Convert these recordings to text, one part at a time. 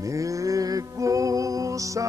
Me gozaré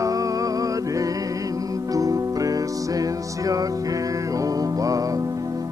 en tu presencia, Jehová,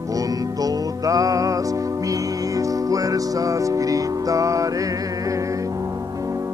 con todas mis fuerzas gritaré.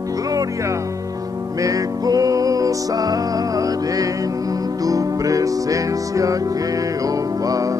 Gloria, me gozaré en tu presencia, Jehová,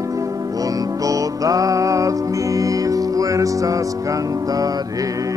con todas mis fuerzas cantaré.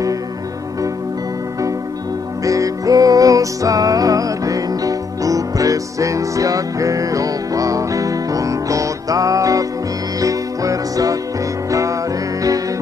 Gozaré en tu presencia, Jehová, con todas mis fuerzas gritaré.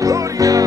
Gloria,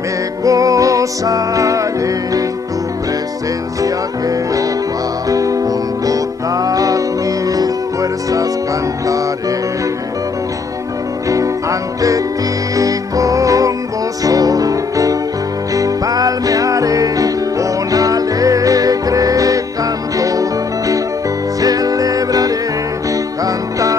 me gozaré en tu presencia, Jehová, con todas mis fuerzas cantaré. Ante ti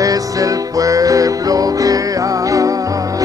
es el pueblo que ama.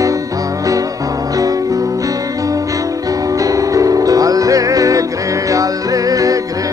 Alegre, alegre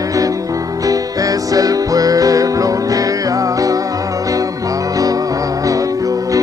es el pueblo que ama a Dios.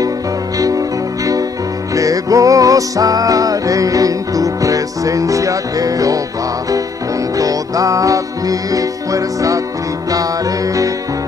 Me gozaré en tu presencia, Jehová, con todas mis fuerzas gritaré.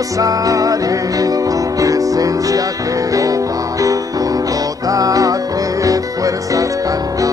Gozaré en tu presencia, Jehová, con todas mis fuerzas cantaré.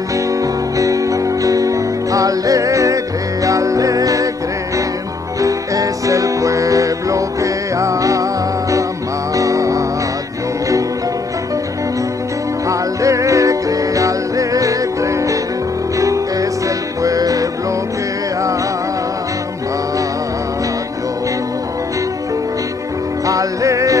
my.